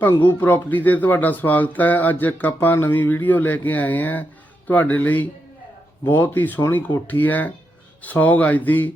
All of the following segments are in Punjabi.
ਭੰਗੂ ਪ੍ਰਾਪਰਟੀ ਤੇ ਤੁਹਾਡਾ ਸਵਾਗਤ ਹੈ। ਅੱਜ ਇੱਕ ਆਪਾਂ ਨਵੀਂ ਵੀਡੀਓ ਲੈ ਕੇ ਆਏ ਹਾਂ। ਤੁਹਾਡੇ ਲਈ ਬਹੁਤ ਹੀ ਸੋਹਣੀ ਕੋਠੀ ਹੈ। 100 ਗਜ ਦੀ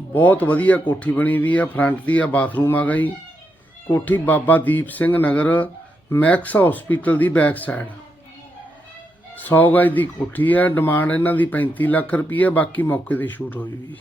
ਬਹੁਤ ਵਧੀਆ ਕੋਠੀ ਬਣੀ ਵੀ ਹੈ। ਫਰੰਟ ਦੀ ਆ ਬਾਥਰੂਮ ਆ ਗਈ। ਕੋਠੀ ਬਾਬਾ ਦੀਪ ਸਿੰਘ ਨਗਰ ਮੈਕਸ ਹਸਪੀਟਲ ਦੀ ਬੈਕ ਸਾਈਡ 100 ਗਜ ਦੀ ਕੋਠੀ ਹੈ। ਡਿਮਾਂਡ ਇਹਨਾਂ ਦੀ 35 ਲੱਖ ਰੁਪਏ ਬਾਕੀ ਮੌਕੇ ਤੇ ਸ਼ੂਟ ਹੋ ਜੂਗੀ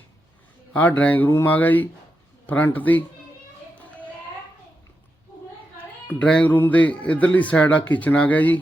ਆਹ ਡਰਾਇੰਗ ਰੂਮ ਆ ਗਿਆ ਜੀ ਫਰੰਟ ਦੀ। ਡਰਾਇੰਗ ਰੂਮ ਦੇ ਇਧਰਲੀ ਸਾਈਡ ਆ ਕਿਚਨ ਆ ਗਿਆ ਜੀ।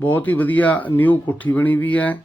ਬਹੁਤ ਹੀ ਵਧੀਆ ਨਿਊ ਕੋਠੀ ਬਣੀ ਵੀ ਹੈ।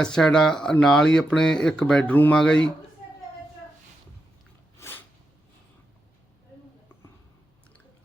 ਇਸ ਸਾਈਡ ਆ ਨਾਲ ਹੀ ਆਪਣੇ ਇੱਕ ਬੈੱਡਰੂਮ ਆ ਗਿਆ ਜੀ।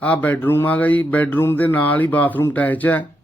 ਆ ਬੈੱਡਰੂਮ ਆ ਗਿਆ ਜੀ। ਬੈੱਡਰੂਮ ਦੇ ਨਾਲ ਹੀ ਬਾਥਰੂਮ ਅਟੈਚ ਹੈ।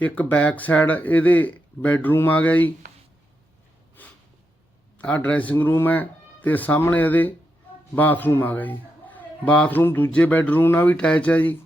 ਇੱਕ ਬੈਕ ਸਾਈਡ ਇਹਦੇ ਬੈੱਡਰੂਮ ਆ ਗਿਆ ਜੀ। ਆ ਡਰੈਸਿੰਗ ਰੂਮ ਹੈ ਤੇ ਸਾਹਮਣੇ ਇਹਦੇ ਬਾਥਰੂਮ ਆ ਗਿਆ ਜੀ। ਬਾਥਰੂਮ ਦੂਜੇ ਬੈੱਡਰੂਮ ਨਾਲ ਵੀ ਅਟੈਚ ਹੈ ਜੀ।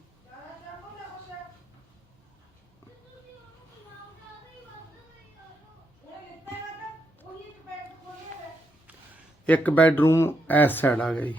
ਇੱਕ ਬੈੱਡਰੂਮ ਐਸ ਸਾਈਡ ਆ ਗਿਆ ਜੀ।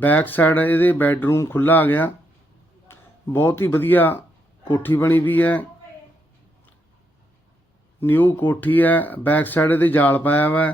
ਬੈਕ ਸਾਈਡ ਇਹਦੇ ਬੈੱਡਰੂਮ ਖੁੱਲਾ ਆ ਗਿਆ। ਬਹੁਤ ਹੀ ਵਧੀਆ ਕੋਠੀ ਬਣੀ ਵੀ ਹੈ। ਨਿਊ ਕੋਠੀ ਹੈ ਬੈਕ ਸਾਈਡ ਇਹਦੇ ਜਾਲ ਪਾਇਆ ਵਾ।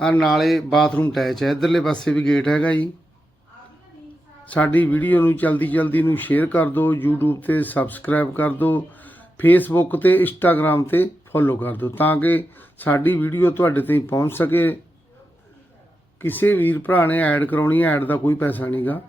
ਆ ਨਾਲੇ ਬਾਥਰੂਮ ਅਟੈਚ ਹੈ, ਇਧਰਲੇ ਪਾਸੇ ਵੀ ਗੇਟ ਹੈਗਾ ਜੀ। ਸਾਡੀ ਵੀਡੀਓ ਨੂੰ ਜਲਦੀ ਜਲਦੀ ਨੂੰ ਸ਼ੇਅਰ ਕਰ ਦਿਓ, YouTube ਤੇ ਸਬਸਕ੍ਰਾਈਬ ਕਰ ਦਿਓ, Facebook ਤੇ, Instagram ਤੇ ਫੋਲੋ ਕਰ ਦਿਓ, ਤਾਂ ਕਿ ਸਾਡੀ ਵੀਡੀਓ ਤੁਹਾਡੇ ਤਾਈਂ ਪਹੁੰਚ ਸਕੇ। ਕਿਸੇ ਵੀਰ ਭਰਾ ਨੇ ਐਡ ਕਰਾਉਣੀ ਹੈ ਐਡ ਦਾ ਕੋਈ ਪੈਸਾ ਨਹੀਂਗਾ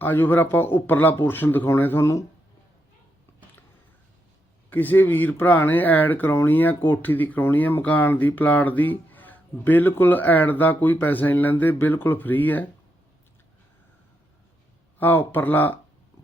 ਆਜੋ ਫਿਰ ਆਪਾਂ ਉੱਪਰਲਾ ਪੋਰਸ਼ਨ ਦਿਖਾਉਣੇ ਤੁਹਾਨੂੰ। ਕਿਸੇ ਵੀਰ ਭਰਾ ਨੇ ਐਡ ਕਰਾਉਣੀ ਹੈ ਕੋਠੀ ਦੀ ਕਰਾਉਣੀ ਹੈ ਮਕਾਨ ਦੀ, ਪਲਾਟ ਦੀ, ਬਿਲਕੁਲ ਐਡ ਦਾ ਕੋਈ ਪੈਸਾ ਨਹੀਂ ਲੈਂਦੇ, ਬਿਲਕੁਲ ਫ੍ਰੀ ਹੈ। ਆ ਉੱਪਰਲਾ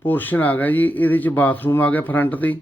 ਪੋਰਸ਼ਨ ਆ ਗਿਆ ਜੀ, ਇਹਦੇ ਚ ਬਾਥਰੂਮ ਆ ਗਿਆ ਫਰੰਟ ਤੇ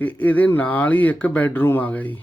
ਤੇ ਇਹਦੇ ਨਾਲ ਹੀ ਇੱਕ ਬੈੱਡਰੂਮ ਆ ਗਿਆ ਜੀ।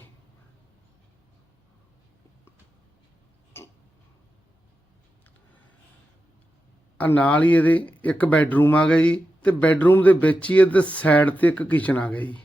ਆ ਨਾਲ ਹੀ ਇਹਦੇ ਇੱਕ ਬੈੱਡਰੂਮ ਆ ਗਿਆ ਜੀ, ਤੇ ਬੈੱਡਰੂਮ ਦੇ ਵਿੱਚ ਹੀ ਇਹਦੇ ਸਾਈਡ ਤੇ ਇੱਕ ਕਿਚਨ ਆ ਗਿਆ ਜੀ।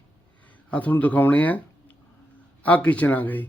ਆ ਤੁਹਾਨੂੰ ਦਿਖਾਉਣੇ ਆ। ਆ ਕਿਚਨ ਆ ਗਈ।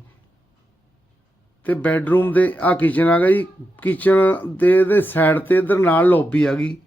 ਤੇ ਬੈੱਡਰੂਮ ਦੇ ਆ ਕਿਚਨ ਆ ਗਿਆ ਜੀ ਕਿਚਨ ਦੇ ਦੇ ਸਾਈਡ ਤੇ ਇਧਰ ਨਾਲ ਲੌਬੀ ਆ ਗਈ।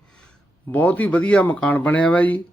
ਬਹੁਤ ਹੀ ਵਧੀਆ ਮਕਾਨ ਬਣਿਆ ਵਾ ਜੀ।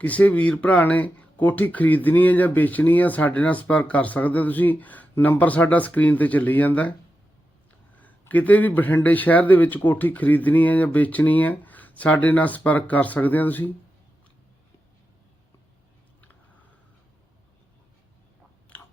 ਕਿਸੇ ਵੀਰ ਭਰਾ ਨੇ ਕੋਠੀ ਖਰੀਦਣੀ ਹੈ ਜਾਂ ਵੇਚਣੀ ਹੈ ਸਾਡੇ ਨਾਲ ਸੰਪਰਕ ਕਰ ਸਕਦੇ ਹੋ ਤੁਸੀਂ। ਨੰਬਰ ਸਾਡਾ ਸਕਰੀਨ ਤੇ ਚੱਲੀ ਜਾਂਦਾ ਹੈ। ਕਿਤੇ ਵੀ ਬਠਿੰਡੇ ਸ਼ਹਿਰ ਦੇ ਵਿੱਚ ਕੋਠੀ ਖਰੀਦਣੀ ਹੈ ਜਾਂ ਵੇਚਣੀ ਹੈ ਸਾਡੇ ਨਾਲ ਸੰਪਰਕ ਕਰ ਸਕਦੇ ਹੋ ਤੁਸੀਂ।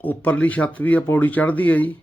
ਉੱਪਰਲੀ ਛੱਤ ਵੀ ਆ, ਪੌੜੀ ਚੜ੍ਹਦੀ ਹੈ ਜੀ।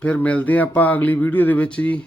ਫਿਰ ਮਿਲਦੇ ਹਾਂ ਆਪਾਂ ਅਗਲੀ ਵੀਡੀਓ ਦੇ ਵਿੱਚ ਜੀ।